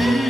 you.